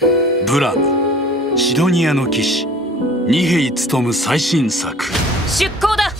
ブラムシドニアの騎士二兵務最新作。出航だ。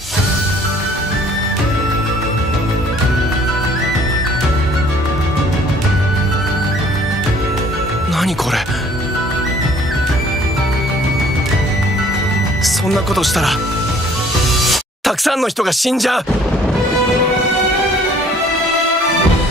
何これ。そんなことしたらたくさんの人が死んじゃう。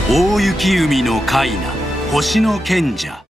大雪海のカイナ星の賢者。